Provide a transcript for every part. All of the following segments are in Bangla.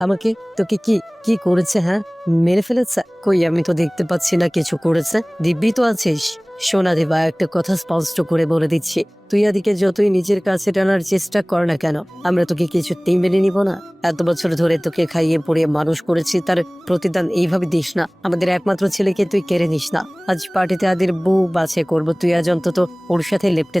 আমাকে তোকে কি কি করেছে হ্যাঁ? মেরে ফেলেছে? কই, আমি তো দেখতে পাচ্ছি না কিছু করেছে। দিব্যি তো আছিস? সোনা দেবা একটা কথা স্পষ্ট করে বলে দিচ্ছি। তুই আদিকে যতই নিজের কাছে টানার চেষ্টা কর না কেন, আমরা তোকে কিছুতেই মেনে নিব না। এত বছর ধরে তোকে খাইয়ে পড়িয়ে মানুষ করেছি, তার প্রতিদান এইভাবে দিস না। আমাদের একমাত্র ছেলেকে তুই কেড়ে নিস না। আজ পার্টিতে আদির বউ বাছে করব, তুই আজ অন্তত ওর সাথে লেপটে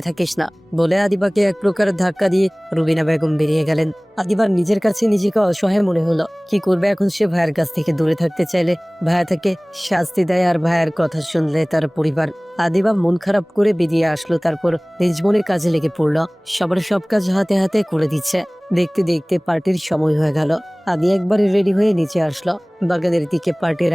থাকিস না। বলে আদিবাকে এক প্রকার ধাক্কা দিয়ে রুবিনা বেগম বেরিয়ে গেলেন। আদিবার নিজের কাছে নিজেকে অসহায় মনে হলো। কি করবে এখন সে ভাইয়ের কাছ থেকে দূরে থাকতে চাইলে? ভাইয়া তাকে শাস্তি দেয় আর ভাইয়ের কথা শুনলে তার পরিবার। আদিবা মন খারাপ করে বেরিয়ে আসলো, তারপর নিজ মনের কাজে লেগে পড়ল। সবার সব কাজ হাতে হাতে করে দিচ্ছে। দেখতে দেখতে পার্টির সময় হয়ে গেল। আদি একবারে রেডি হয়ে নিচে আসলো। বাগানের দিকে পার্টির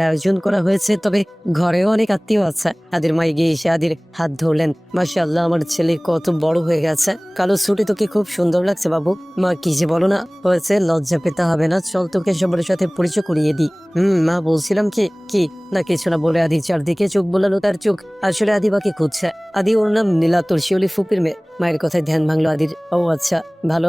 আয়োজন করা হয়েছে, তবে ঘরেও অনেক আত্মীয় আছে। আদির মা গিয়ে এসে আদির হাত ধরলেন। মাশাআল্লাহ, আমার ছেলে কত বড় হয়ে গেছে। কালো ছুটি তোকে খুব সুন্দর লাগছে বাবু। মা, কি যে বলো না, হয়েছে, লজ্জা পেতে হবে না। চল তোকে সবার সাথে পরিচয় করিয়ে দিই। হুম, মা, বলছিলাম কি কি? না, কিছু না বলে আদি চারদিকে চোখ বোলালো তার চোখ। আসলে আদি বাকি খুঁজছে। আদি, ওর নাম নীলা তোর শিওলি ফুপির মেয়ে। মায়ের কথায় ধ্যান ভাঙলো আদির। ও আচ্ছা ভালো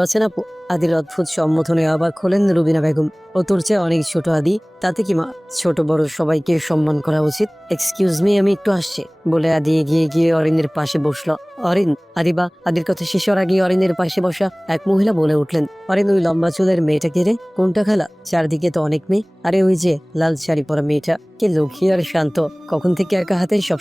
আছেন আপু? আদির অদ্ভুত সম্বোধনে অবাক হলেন রুবিনা বেগম। ও তোর চেয়ে অনেক ছোট আদি। তাতে কি মা? ছোট বড় সবাইকে সম্মান করা উচিত? এক্সকিউজ মি আমি একটু আসছি। বলে আদি এগিয়ে গিয়ে অরিনের পাশে বসল। অরিন, আদিবা, আদির কথা শেষ হওয়ার আগে অরিনের পাশে বসা এক মহিলা বলে উঠলেন, অরিন, ওই লম্বা চুলের মেয়েটা কে রে? কোনটা খেলা? চারদিকে তো অনেক মেয়ে। আরে ওই যে লাল শাড়ি পরা মেয়েটা, কি লক্ষ্মী আর শান্ত, কখন থেকে একা হাতে সব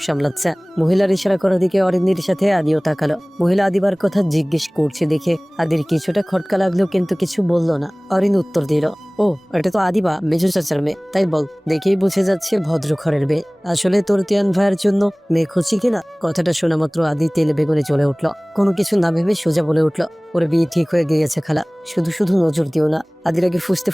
সামলাচ্ছে? মহিলার ইশারা করার দিকে অরিন্দির সাথে আদিও তাকালো। মহিলা আদিবার কথা জিজ্ঞেস করছে দেখে আদির কিছুটা খটকা লাগল কিন্তু কিছু বলল না। অরিন উত্তর দিল, ও, এটা তো আদিবা মেজর চাচার মেয়ে। তাই বল, দেখেই বুঝে যাচ্ছে ভদ্র ঘরের মেয়ে। আসলে তোর তিয়ান ভাইয়ের জন্য মেয়ে খুশি কিনা? কথাটা শোনা মাত্র আদি তেলে বেগুনে চলে উঠল। কোনো কিছু না ভেবে সোজা বলে উঠল, ওর বিয়ে ঠিক হয়ে গিয়েছে খালা। শুধু শুধু নজর দিও না। আদির আগে ফুসতে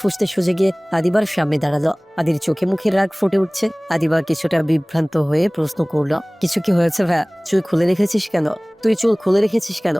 ফুসতে সোজে গিয়ে আদিবার সামনে দাঁড়াল। আদির চোখে মুখে রাগ ফুটে উঠছে। আদিবার কিছুটা বিভ্রান্ত হয়ে প্রশ্ন করল, কিছু কি হয়েছে ভাইয়া চুল খুলে রেখেছিস কেন? তুই চুল খুলে রেখেছিস কেন?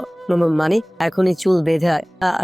মানে এখনই চুল বেঁধে।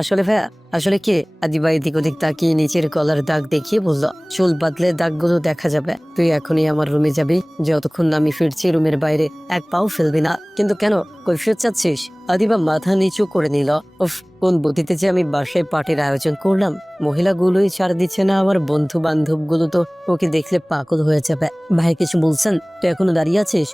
আসলে ভাইয়া, আসলে কি? আদিবা এদিক ওদিক তাকিয়ে নিচের কলার দাগ দেখিয়ে বলল, চুল বাদলে দাগগুলো দেখা যাবে। তুই এখনই আমার রুমে যাবি, যতক্ষণ আমি ফিরছি রুমের বাইরে, এক পাও ফেলবি না। কিন্তু কেন? কৈফিয়ত চাচ্ছিস? আদিবা মাথা নিচু করে নিল। উফ, কোন বুদ্ধিতে যে আমি বাসায় পার্টির আয়োজন করলাম? মহিলাগুলোই ছাড় দিচ্ছে না, আমার বন্ধু বান্ধবগুলো তো ওকে দেখলে পাগল হয়ে যাবে। ভাই, কিছু বলছেন? তুই এখনও দাঁড়িয়ে আছিস?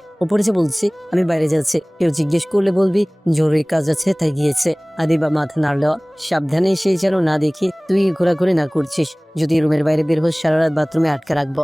ওপরে যে বলছি, আমি বাইরে যাচ্ছি। কেউ জিজ্ঞেস করলে বলবি, জরুরি কাজ আছে। তাই গিয়েছে। আদিবা মাথা নাড়ল সাবধানে এসে যেন না দেখি তুই ঘোরাঘুরি না করছিস। যদি রুমের বাইরে বের হোস, সারা রাত বাথরুমে আটকে রাখব।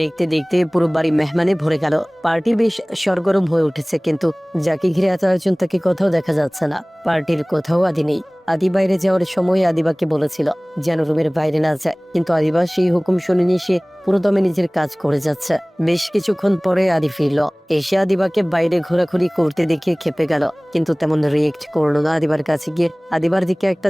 দেখতে দেখতে পুরো বাড়ি মেহমানে ভরে গেল। পার্টি বেশ সরগরম হয়ে উঠেছে, কিন্তু যাকে ঘিরে এত আয়োজন তাকে কোথাও দেখা যাচ্ছে না। পার্টির কোথাও আদি নেই। আদি বাইরে যাওয়ার সময় আদিবাকে বলেছিল যেন রুমের বাইরে না যায়। কিন্তু আদিবা সেই হুকুম শুনেনি, সে পুরোদমে নিজের কাজ করে যাচ্ছে। বেশ কিছুক্ষণ পরে আদি ফিরল। এসে আদিবাকে বাইরে ঘোরাঘুরি করতে দেখে খেপে গেল। কিন্তু তেমন রিয়েক্ট করল না আদিবার কাছে গিয়ে। আদিবার দিকে একটা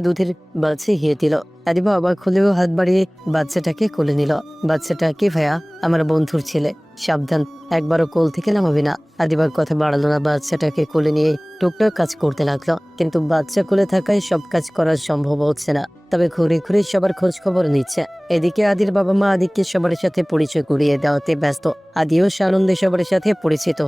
দুধের বাচ্চা হিয়ে দিল। আদিবা অবাক হলেও হাত বাড়িয়ে বাচ্চাটাকে কোলে নিল। বাচ্চাটা কে ভাইয়া আমার বন্ধুর ছেলে। সাবধান। একবারও কোল থেকে নামাবি না। আদিবার কথা বাড়ালো না, বাচ্চাটাকে কোলে নিয়ে টুকটাক কাজ করতে লাগল। কিন্তু বাচ্চা কোলে থাকায় সব কাজ করা সম্ভব হচ্ছে না। তবে ঘুরে ঘুরে সবার খোঁজ খবর নিচ্ছে। এদিকে আদির বাবা মা আদিকে সবার সাথে পরিচয় করিয়ে দেওয়াতে ব্যস্ত। আদিও সানন্দে সবার সাথে পরিচিত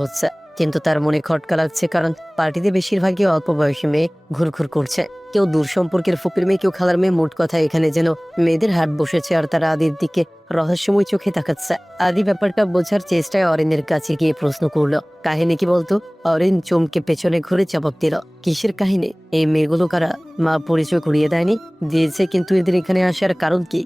হচ্ছে। কিন্তু তার মনে খটকা লাগছে কারণ পার্টিতে বেশিরভাগই অল্প বয়সী মেয়ে ঘুরঘুর করছে। কেউ দূর সম্পর্কের ফকির মেয়ে, কেউ খালার মেয়ে, মোট কথা এখানে যেন মেয়েদের হাট বসেছে আর তারা আদির দিকে রহস্যময় চোখে তাকাচ্ছে। আদি ব্যাপারটা বোঝার চেষ্টায় অরিনের কাছে গিয়ে প্রশ্ন করল, কাহিনী কি বলতো? অরিন চমকে পেছনে ঘুরে চাপক দিল, কিসের কাহিনী? এই মেয়েগুলো কারা? মা পরিচয় করিয়ে দেয়নি? দিয়েছে কিন্তু এদের এখানে আসার কারণ কি?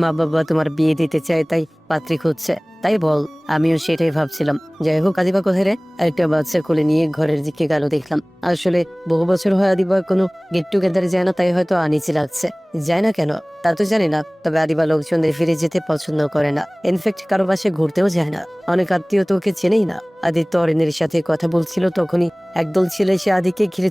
মা বাবা তোমার বিয়ে দিতে চায় তাই পাত্রী খুঁজছে। তাই বল, আমিও সেটাই ভাবছিলাম। যাই হোক আদিবা কোথায় একটা বাচ্চা কোলে নিয়ে ঘরের দিকে গেল দেখলাম। আসলে বহু বছর হয় আদিবা কোনো গেট টুগেদারে যায় না, তাই হয়তো আনিচি লাগছে। যায় না কেন? তা তো জানি না, তবে আদিবা লোকজনদের ফিরে যেতে পছন্দ করে না। ইনফ্যাক্ট কারও পাশে ঘুরতেও যায় না। অনেক আত্মীয় তো ওকে চেনেই না। আদি অরিনের সাথে কথা বলছিল তখনই একদল ছেলে এসে আদিকে ঘিরে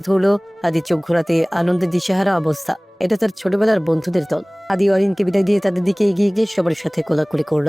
ধরলো। আদি চোখ ঘোরাতে আনন্দে দিশেহারা অবস্থা। এটা তার ছোটবেলার বন্ধুদের দল। আদি অরিনকে বিদায় দিয়ে তাদের দিকে এগিয়ে গিয়ে সবার সাথে কোলাকুলি করল।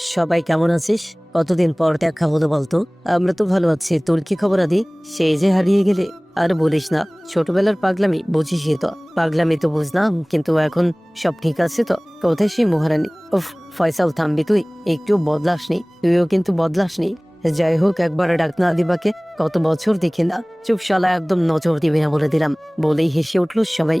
সবাই কেমন আছিস? কতদিন পর দেখা হলো বলতো? আমরা তো ভালো আছি। তোর কি খবর আদি? সেই যে হারিয়ে গেলে। আর বলিস না, ছোটবেলার পাগলামি বুঝিস তো। পাগলামি তো বুঝলাম, কিন্তু এখন সব ঠিক আছে তো? কোথায় সেই মহারানী? ও ফয়সাল থামবি তুই। একটু বদলাসনি তুইও কিন্তু বদলাসনি যাই হোক একবার ডাক না দিবাকে কত বছর দেখি না। চুপ শালা একদম নজর দিবে না বলে দিলাম। বলেই হেসে উঠল সবাই।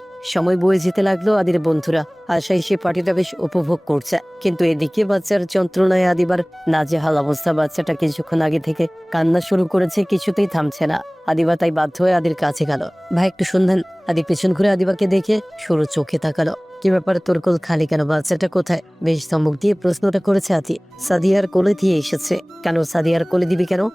সময় বয়ে যেতে লাগল আদির বন্ধুরা। আশায় সে পার্টিটা বেশ উপভোগ করছে। কিন্তু এদিকে বাচ্চার যন্ত্রণায় আদিবার নাজেহাল অবস্থা। বাচ্চাটা কিছুক্ষণ আগে থেকে কান্না শুরু করেছে, কিছুতেই থামছে না। আদিবা তাই বাধ্য হয়ে আদির কাছে গেল। ভাই, একটু শুনলেন আদি পেছন ঘুরে আদিবাকে দেখে সরু চোখে তাকালো। কি ব্যাপারে তোর কোল খালি কেন? বাচ্চাটা কোথায়? বেশ ধমক দিয়ে প্রশ্নটা করেছে আতি। সাদিয়ার কোলে দিয়ে এসেছে। কেন সাদিয়ার কোলে দিবি কেন?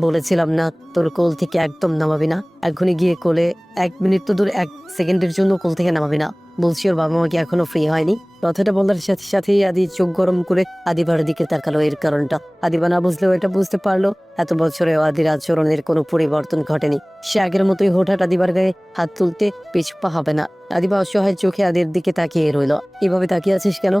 বলেছিলাম না, তোর কোল থেকে একদম নামাবি না। এখনই গিয়ে কোলে এক মিনিট তো দূর, এক সেকেন্ডের জন্য কোল থেকে নামাবি না। বলছি ওর বাবা মা কি এখনও ফ্রি হয়নি? কথাটা বলার সাথে সাথেই আদি চোখ গরম করে আদিবার দিকে তাকালো এর কারণটা। আদিবা না বুঝলেও এটা বুঝতে পারল। এত বছরে আদির আচরণের কোনো পরিবর্তন ঘটেনি। সে আগের মতোই হঠাৎ আদিবার গায়ে হাত তুলতে পিছপা হবে না। আদিবা অসহায় চোখে আদির দিকে তাকিয়ে রইল। এভাবে তাকিয়ে আছিস কেন?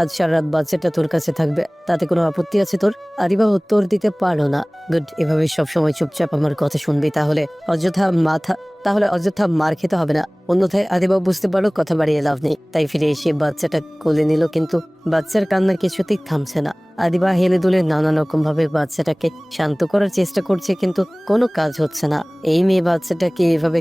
আজ সারা রাত বাচ্চাটা তোর কাছে থাকবে, তাতে কোনো আপত্তি আছে তোর? আদিবা উত্তর দিতে পারো না। গুড, এভাবে সবসময় চুপচাপ আমার কথা শুনবি তাহলে। অযথা মাথা, তাহলে অযথা মার খেতে হবে না। অন্যথায় আদিবাবু বুঝতে পারো কথা বাড়িয়ে লাভ নেই। তাই ফিরে এসে বাচ্চাটা কোলে নিল, কিন্তু বাচ্চার কান্না কিছুতেই থামছে না। আদিবা হেলে দুলে নানা রকম ভাবে বাচ্চাটাকে শান্ত করার চেষ্টা করছে, কিন্তু কোনো কাজ হচ্ছে না। এই মেয়ে বাচ্চাটাকে এভাবে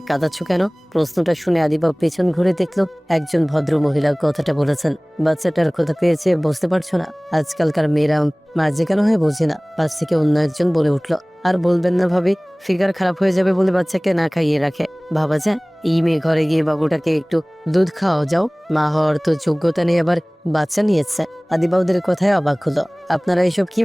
কাঁদাচ্ছ কেন? প্রশ্নটা শুনে আদিবা পেছন ঘুরে দেখল একজন ভদ্র মহিলা কথাটা বলেছেন। বাচ্চাটার কথা পেয়েছে বুঝতে পারছ না? আজকালকার মেয়েরা মার্জে কেন হয়ে বোঝে না। পাশ থেকে অন্য একজন বলে উঠল আর বলবেন না ভাবি, ফিগার খারাপ হয়ে যাবে বলে বাচ্চাকে না খাইয়ে রাখে। ভাবা যায় এই মেয়ে ঘরে গিয়ে বাবুটাকে একটু দুধ খাওয়াও যাও। মা হওয়ার তো যোগ্যতা নেই আবার, বাচ্চা নিয়েছে। আদিবাউদের কথায় অবাক হলো। আপনারা এসব কি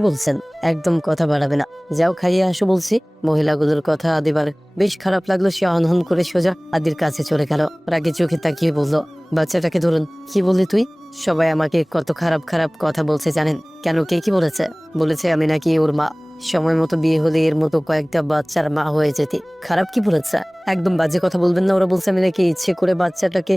বলছেন? একদম কথা বাড়াবে না। যাও খাইয়ে আসো বলছি। মহিলাগুলোর কথা আদিবার বেশ খারাপ লাগল, সে অনহন করে সোজা আদির কাছে চলে গেল। রাগে চোখে তাকিয়ে বলল, বাচ্চাটাকে ধরুন, কি বললি তুই? সবাই আমাকে কত খারাপ খারাপ কথা বলছে জানেন? কেন, কে কি বলেছে? বলেছে আমি নাকি ওর মা। সময় মতো বিয়ে হলে এর মতো কয়েকটা বাচ্চার মা হয়ে যেতে। খারাপ কি বলেছে? একদম বাজে কথা বলবেন না, ওরা বলছে আমি নাকি ইচ্ছে করে বাচ্চাটাকে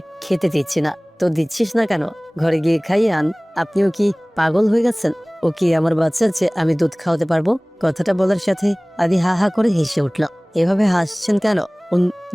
খেতে দিচ্ছি না। তো দিচ্ছিস না কেন? ঘরে গিয়ে খাইয়ে আন। আপনিও কি পাগল হয়ে গেছেন? ও কি আমার বাচ্চা যে আমি দুধ খাওয়াতে পারব? কথাটা বলার সাথে আদি হা হা করে হেসে উঠল। এভাবে হাসছেন কেন?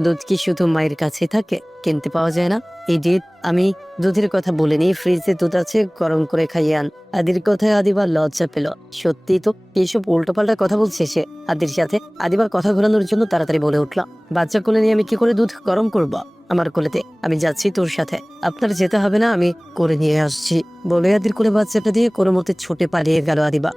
দুধ কি শুধু মায়ের কাছে থাকে? কিনতে পাওয়া যায় না। এই আমি দুধের কথা বলিনি, ফ্রিজে দুধ আছে, গরম করে খাইয়ে আন। আদির কথায় আদিবার লজ্জা পেল। সত্যি তো, এসব উল্টোপাল্টা কথা বলছে সে। আদির সাথে আদিবার কথা ঘোরানোর জন্য তাড়াতাড়ি বলে উঠলাম বাচ্চা কোলে নিয়ে আমি কি করে দুধ গরম করব? আমার কোলেতে। আমি যাচ্ছি তোর সাথে। আপনার যেতে হবে না, আমি করে নিয়ে আসছি। বলে আদির কোলে বাচ্চাটা দিয়ে কোনো মতে ছুটে পালিয়ে গেল আদিবা।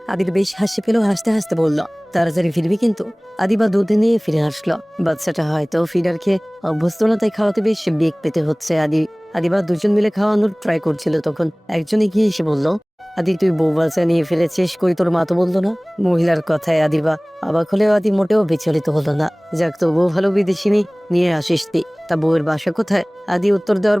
আদির বেশ হাসি পেল, হাসতে হাসতে বলল তাড়াতাড়ি ফিরবি কিন্তু। আদিবা দুধে নিয়ে ফিরে আসলো। বাচ্চাটা হয়তো ফিরার খেয়ে অভ্যস্ত না, তাই খাওয়াতে বেশ বেগ পেতে হচ্ছে আদি আদিবা দুজন মিলে খাওয়ানোর ট্রাই করছিল তখন। একজনে গিয়ে এসে বলল, আদি, তুই বউ বাচ্চা নিয়ে ফেলেছিস কই তোর মা তো বলল না? মহিলার কথায় আদিবা, অবাক হলেও আদি মোটেও বিচলিত হলো না। যাক তো, বউ ভালো বিদেশিনী নিয়ে আসিস তুই। তা বউয়ের বাসা কোথায়? আদি উত্তর দেওয়ার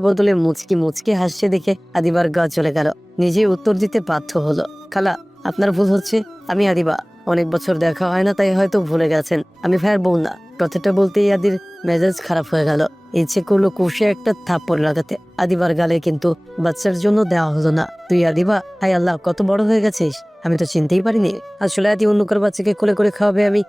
বদলে মুচকি মুচকি হাসছে দেখে আদিবার গা চলে গেল। নিজে উত্তর দিতে বাধ্য হলো। খালা, আপনার ভুল হচ্ছে। আমি আদিবা অনেক বছর দেখা হয় না, তাই হয়তো ভুলে গেছেন। আমি ভাইয়ের বউ না। কথাটা বলতেই আদির মেজাজ খারাপ হয়ে গেল। ইচ্ছে করল কুশে একটা থাপ্পড় লাগাতে। আদিবার গালে কিন্তু বাচ্চার জন্য দেওয়া হলো না। তুই আদিবা হাই আল্লাহ, কত বড় হয়ে গেছিস? আমি তো চিনতেই পারিনি। আসলে আদি অন্য কারও বাচ্চাকে কোলে করে খাওয়াবে আমি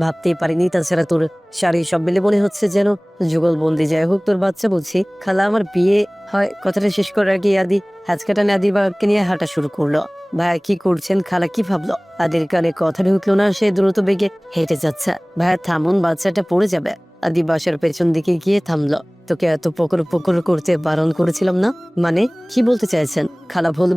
ভাবতেই পারিনি। তাছাড়া তোর শাড়ি সব মিলে মনে হচ্ছে যেন যুগল বন্দি। যাই হোক, তোর বাচ্চা বলছি, খালা আমার বিয়ে হয়, কথাটা শেষ করার আগে আদি হাজকাটানে আদিবাকে নিয়ে হাঁটা শুরু করল। ভাইয়া, কি করছেন? খালা কি ভাবলো? আদির কানে কথা ঢুকলো না, সে দ্রুত বেগে হেঁটে যাচ্ছে। ভাইয়া, থামুন, বাচ্চাটা পড়ে যাবে। আদি বাসার পেছন দিকে গিয়ে থামলো। তোকে এত পকর পকর করতে বারণ করেছিলাম না? মানে কি বলতে চাইছেন? খালা ভুল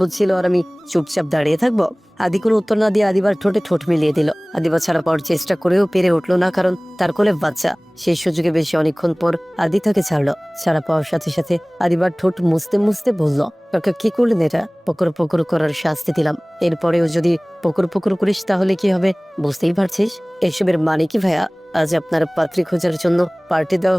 বুঝছিল আর আমি চুপচাপ দাঁড়িয়ে থাকব? আদি কোনো উত্তর না দিয়ে আদিবার ঠোঁটে ঠোঁট মিলিয়ে দিল। আদিবা ছাড়া পাওয়ার চেষ্টা করেও পেরে উঠল না, কারণ তার কোলে বাচ্চা। সেই সুযোগে বেশি অনেকক্ষণ পর আদি তাকে ছাড়লো। ছাড়া পাওয়ার সাথে সাথে আদিবার ঠোঁট মুছতে মুছতে বলল, তোকে কি করলেন এটা? পকর পকর করার শাস্তি দিলাম। এরপরেও যদি পকর পকর করিস তাহলে কি হবে? বুঝতেই পারছিস? এসবের মানে কি ভাইয়া? আজ আপনার পাত্রী খোঁজার জন্য পার্টি দেওয়া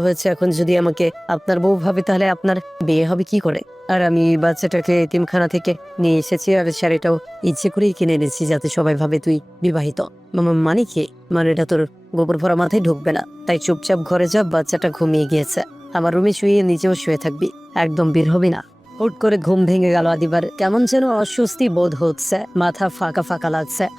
হয়েছে। এখন যদি আমাকে আপনার বউ ভাবে, তাহলে আপনার বিয়ে হবে কি করে? আর আমি বাচ্চাটাকে এতিমখানা থেকে নিয়ে এসেছি, আর শাড়িটাও ইচ্ছে করেই কিনে এনেছি, যাতে সবাই ভাবে তুই বিবাহিত। মামা মানে কি? মানে এটা তোর গোবর ভরা মাথায় ঢুকবে না। তাই চুপচাপ ঘরে যা, বাচ্চাটা ঘুমিয়ে গিয়েছে। আমার রুমে শুয়ে নিজেও শুয়ে থাকবি। একদম বের হবি না। হুট করে ঘুম ভেঙে গেল আদিবার। কেমন যেন অস্বস্তি বোধ হচ্ছে। মাথা ফাঁকা ফাঁকা লাগছে।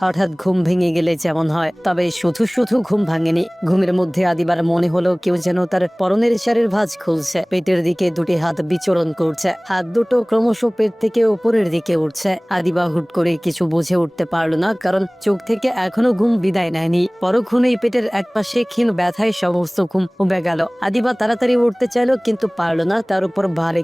হঠাৎ ঘুম ভেঙে গেলে যেমন হয়, তবে শুধু শুধু ঘুম ভাঙেনি। ঘুমের মধ্যে আদিবার মনে হলো কেউ যেন তার পরনের শাড়ির ভাঁজ খুলছে। পেটের দিকে দুটি হাত বিচরণ করছে। হাত দুটো ক্রমশ পেট থেকে উপরের দিকে উঠছে। আদিবা হুট করে কিছু বুঝে উঠতে পারল না, কারণ চোখ থেকে এখনও ঘুম বিদায় নেয়নি। পরক্ষণেই পেটের একপাশে ক্ষীণ ব্যথায় সমস্ত ঘুম উবে গেল। আদিবা তাড়াতাড়ি উঠতে চাইলো, কিন্তু পারল না। তার উপর ভারে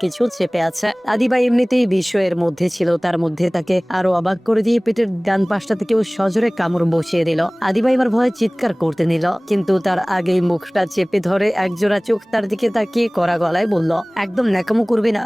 কিছু চেপে আছে। আদিবা এমনিতেই বিষয়ের মধ্যে ছিল, তার মধ্যে তাকে আরও অবাক করে দিয়ে পেটের ডান পাশটা থেকেও সজোরে কামড় বসিয়ে দিল। আদিবা এবার ভয়ে চিৎকার করতে নিল, কিন্তু তার আগেই মুখটা চেপে ধরে একজোড়া চোখ তার দিকে তাকিয়ে করা গলায় বলল, একদম ন্যাকামো করবে না।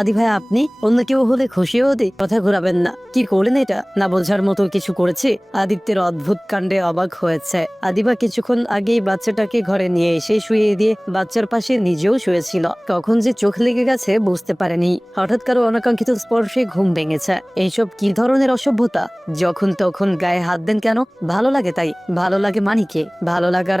আদি ভাই আপনি অন্য কেউ হলে খুশিও হতে কথা ঘোরাবেন না। কি করলেন এটা? না বোঝার মতো কিছু করেছে? আদিত্যের অদ্ভুত কাণ্ডে অবাক হয়েছে। আদিবা কিছুক্ষণ আগেই বাচ্চাটাকে ঘরে নিয়ে এসে শুয়ে দিয়ে বাচ্চার পাশে নিজেও শুয়েছিল। কখন যে চোখ লেগে গেছে বুঝতে পারেনি। হঠাৎ কারও অনাকাঙ্ক্ষিত স্পর্শে ঘুম ভেঙেছে। এইসব কি ধরনের অসভ্যতা? যখন তখন গায়ে হাত দেন কেন? ভালো লাগে তাই। ভালো লাগে মানে কি? ভালো লাগার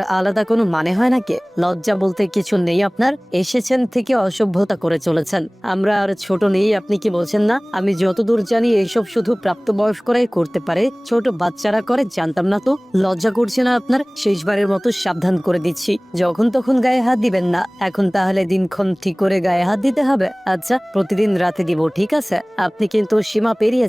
আলাদা কোনো মানে হয় নাকি? লজ্জা বলতে কিছু নেই আপনার? এসেছেন থেকে অসভ্যতা করে চলেছেন। আমরা আর ছোট নেই, আপনি কি বলছেন না? আমি যতদূর জানি এইসব শুধু প্রাপ্তবয়স্করাই করতে পারে। ছোট বাচ্চারা করে, জানতাম না তো। লজ্জা করছে না আপনার? শেষবারের মতো সাবধান করে দিচ্ছি। যখন তখন গায়ে হাত দিবেন না। এখন তাহলে দিনক্ষণ ঠিক করে গায়ে হাত দিতে হবে। আচ্ছা প্রতিদিন রাতে দিব, ঠিক আছে? আপনি কিন্তু সীমা পেরিয়ে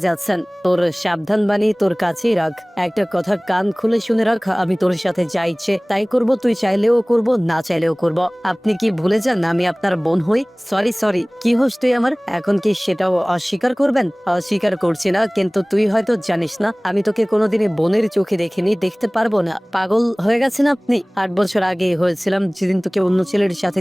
যাচ্ছেন। তোর সাবধান বাণী, তোর কাছেই রাখ। একটা কথা কান খুলে শুনে রাখ, আমি তোর সাথে যা ইচ্ছে তাই করব, তুই চাইলেও করব, না চাইলেও করব। আপনি কি ভুলে যান আমি আপনার বোন হই? সরি সরি কি হোস তুই আমার? এখন কি সেটাও অস্বীকার করবেন? অস্বীকার করছি না, কিন্তু তুই হয়তো জানিস না, আমি তোকে কোনোদিনই বোনের চোখে দেখিনি, দেখতে পারব না। পাগল হয়ে গেছেন আপনি? আট বছর আগে হয়েছিলাম, যেদিন তোকে অন্য ছেলের সাথে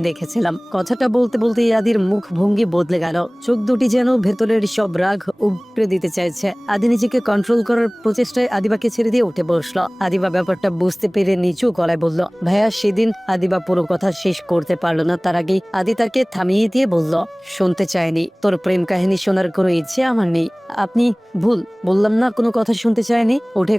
দেখেছিলাম। কথাটা বলতে বলতে আদির মুখ ভঙ্গি বদলে গেল। চোখ দুটি যেন ভেতরের সব রাগ উপড়ে দিতে চাইছে। আদি নিজেকে কন্ট্রোল করার প্রচেষ্টায় আদিবাকে ছেড়ে দিয়ে উঠে বসল। আদিবা ব্যাপারটা বুঝতে পেরে নিচু গলায় বলল, ভাইয়া, সেদিন আদিবা পুরো কথা শেষ করতে পারল না। তার আগেই আদি তাকে থামিয়ে দিয়ে বলল, শুনতে চায়নি তোর প্রেম কাহিনী শোনার কোনো ইচ্ছে আমার নেই। আপনি ভুল, বললাম না কোনো কথা শুনতে চায়নি উঠে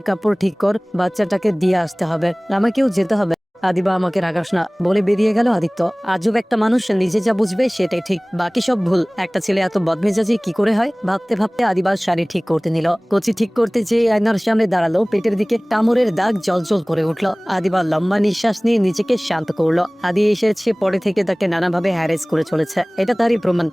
কাপড় ঠিক কর, বাচ্চাটাকে দিয়ে আসতে হবে। আমাকেও যেতে হবে। আদিবা আমাকে রাগাস না। বলে বেরিয়ে গেল আদিত্য। আজব একটা মানুষ নিজে যা বুঝবে সেটাই ঠিক। বাকি সব ভুল। একটা ছেলে এত বদমেজাজি কি করে হয়? ভাবতে ভাবতে আদিবা শাড়ি ঠিক করতে নিল। কচি ঠিক করতে যে আয়নার সামনে দাঁড়াল। পেটের দিকে কামড়ের দাগ জলজল করে উঠল। আদিবা লম্বা নিঃশ্বাস নিয়ে নিজেকে শান্ত করল। আদি এসেছে, পরে থেকে তাকে নানাভাবে হ্যারেস করে চলেছে। এটা তারই প্রমাণ।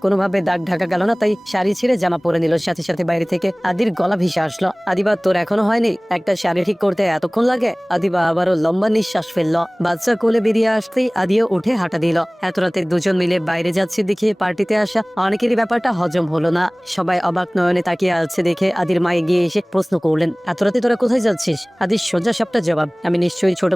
কোনোভাবে দাগ ঢাকা গেল না, তাই শাড়ি ছেড়ে জামা পরে নিল। সাথে সাথে বাইরে থেকে আদির গলা ভেসে আসলো। আদিবা, তোর এখনও হয়নি? একটা শাড়ি ঠিক করতে এতক্ষণ লাগে? আদিবা আবারও লম্বা নিঃশ্বাস ফেলল। বাচ্চা কোলে বেরিয়ে আসতেই আদিও উঠে হাঁটা দিল। এত রাতে দুজন মিলে বাইরে যাচ্ছে দেখে পার্টিতে আসা অনেকেরই ব্যাপারটা হজম হলো না। সবাই অবাক নয়নে তাকিয়ে আছে দেখে আদির মা এগিয়ে এসে প্রশ্ন করলেন, এত রাতে তোরা কোথায় যাচ্ছিস? আদির সোজা সাপটা জবাব, আমি নিশ্চয়ই ছোট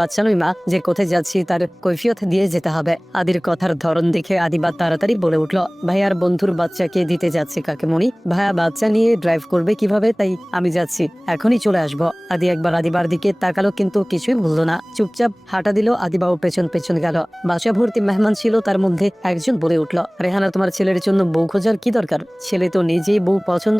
বাচ্চা নই মা, যে কোথায় যাচ্ছি তার কৈফিয়ত দিয়ে যেতে হবে। আদির কথার ধরন দেখে আদিবা তাড়াতাড়ি বলে উঠল ভাইয়ার বন্ধুর বাচ্চাকে দিতে যাচ্ছে কাকেমণি? ভাইয়া, বাচ্চা নিয়ে ড্রাইভ করবে কীভাবে? তাই আমি যাচ্ছি, এখনই চলে আসব। আদি একবার আদিবার দিকে তাকালো কিন্তু কিছুই বলল না। চুপচাপ হাঁটা দিল, আদিবাবু পেছন পেছন গেল। বাসা ভর্তি মেহমান ছিল, তার মধ্যে একজন বলে উঠল, রেহানা, তোমার ছেলের জন্য বউ খোঁজার কি দরকার? ছেলে তো নিজেই বউ পছন্দ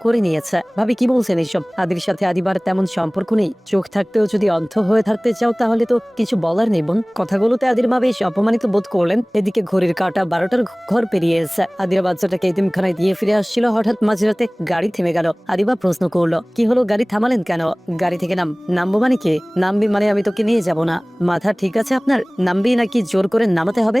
করে নিয়েছে। ভাবি, কি বলছেন এইসব আদির সাথে আদিবার তেমন সম্পর্ক নেই। চোখ থাকতেও যদি অন্ধ হয়ে থাকতে চাও, তাহলে তো কিছু বলার নেই, বোন। কথাগুলোতে আদির মা বেশ অপমানিত বোধ করলেন। এদিকে ঘড়ির কাটা বারোটার ঘর পেরিয়ে এসে আদির বাচ্চাটাকে এতিমখানায় দিয়ে ফিরে আসছিল। হঠাৎ মাঝরাতে গাড়ি থেমে গেল। আদিবা প্রশ্ন করল, কি হলো? গাড়ি থামালেন কেন? গাড়ি থেকে নাম, নামবো মানে কি? নামবি মানে আমি তোকে নিয়ে যাব না। মাথা ঠিক আছে আপনার নামবি নাকি জোর করে নামাতে হবে?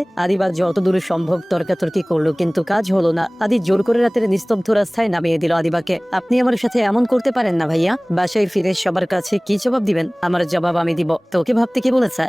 আদিবা যত দূরে সম্ভব তর্কাতর্কি করল, কিন্তু কাজ হলো না। আদি জোর করে রাতের নিস্তব্ধ রাস্তায় নামিয়ে দিল আদিবাকে। আপনি আমার সাথে এমন করতে পারেন না ভাইয়া। বাসায় ফিরে সবার কাছে কি জবাব দিবেন? আমার জবাব আমি দিব। তোকে ভাবতে কি বলেছে?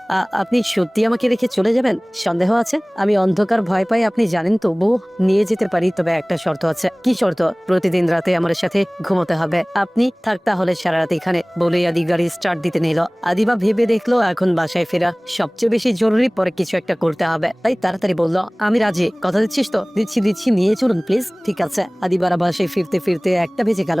আপনি সত্যি আমাকে রেখে চলে যাবেন? সন্দেহ আছে? আমি অন্ধকার ভয় পাই, আপনি জানেন তো বউ নিয়ে যেতে পারি, তবে একটা শর্ত আছে। কি শর্ত? প্রতিদিন রাতে আমার সাথে ঘুমোতে হবে। আপনি থাক তাহলে সারা রাত এখানে বলে আদি গাড়ি স্টার্ট দিতে নিল। আদিবা ভেবে দেখল, এখন বাসায় ফেরা সবচেয়ে বেশি জরুরি পরে কিছু একটা করতে হবে। তাই তাড়াতাড়ি বলল, আমি রাজি। কথা দিচ্ছিস তো? দিচ্ছি দিচ্ছি। নিয়ে চলুন প্লিজ ঠিক আছে। আদিবারা বাসায় ফিরতে ফিরতে একটা বেজে গেল।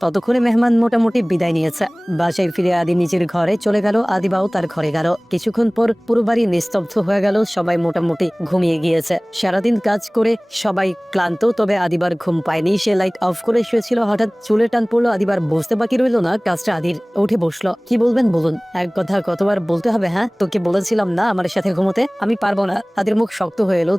ততক্ষণে মেহমান মোটামুটি বিদায় নিয়েছে। বাসায় ফিরে আদি নিজের ঘরে চলে গেল। আদিবাও তার ঘরে গেল। কিছুক্ষণ পর পুরো বাড়ি নিস্তব্ধ হয়ে গেল। সবাই মোটামুটি ঘুমিয়ে গিয়েছে। সারাদিন কাজ করে সবাই ক্লান্ত, তবে আদিবার ঘুম পায়নি। সে লাইট অফ করে শুয়েছিল। হঠাৎ চুলে টান পড়ল। আদিবার বসতে বাকি রইল না। কাজটা আদির উঠে বসল। কি বলবেন? বলুন। এক কথা কতবার বলতে হবে হ্যাঁ? তোকে বলেছি বলেছিলাম না আমার সাথে ঘুমোতে? আমি পারব না। আদির মুখ শক্ত হয়ে এলো,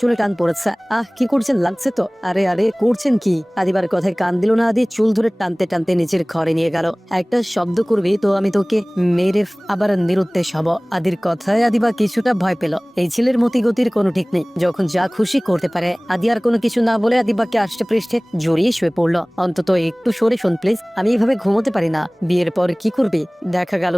চুলে টান পড়েছে। আহ, কি করছেন লাগছে তো? আরে আরে, করছেন কি? আদিবার কথায় কান দিল না আদি, চুল ধরে টানতে টানতে নিচের ঘরে নিয়ে গেল। একটা শব্দ করবি তো আমি তোকে মেরে আবার নিরুদ্দেশ হব। আদির কথায় আদিবা কিছুটা ভয় পেল। এই ছেলের মতি গতির কোনো ঠিক নেই। যখন যা খুশি করতে পারে, আদি আর কোনো কিছু না বলে আদিবাকে আষ্টে পৃষ্ঠে জড়িয়ে শুয়ে পড়ল। অন্তত একটু সরে শোন প্লিজ, আমি এইভাবে ঘুমোতে পারি না। বিয়ের পর কি করবি? দেখা গেল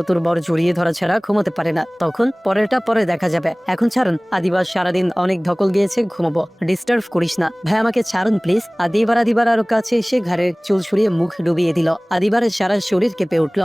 তোর বড় জড়িয়ে ধরা ছাড়া ঘুমোতে পারে না। তখন পরেরটা পরে দেখা যাবে। এখন ছাড়ুন আদিবার সারাদিন অনেক ধকল গিয়েছে, ঘুমাবো। ডিস্টার্ব করিস না। ভাই, আমাকে ছাড়ুন প্লিজ আদিবার আদিবার আরও কাছে এসে ঘাড়ের চুল সরিয়ে মুখ ডুবিয়ে দিল। আদিবারের সারা শরীর কেঁপে উঠল।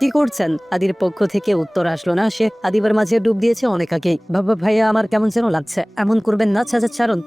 কি করছেন? আদির পক্ষ থেকে উত্তর আসলো না। সে আদিবার মাঝে ডুব দিয়েছে অনেক আগেই। ভাইয়া, আমার কেমন যেন লাগছে। এমন করবেন না, ছাড়া ছাড়ুন।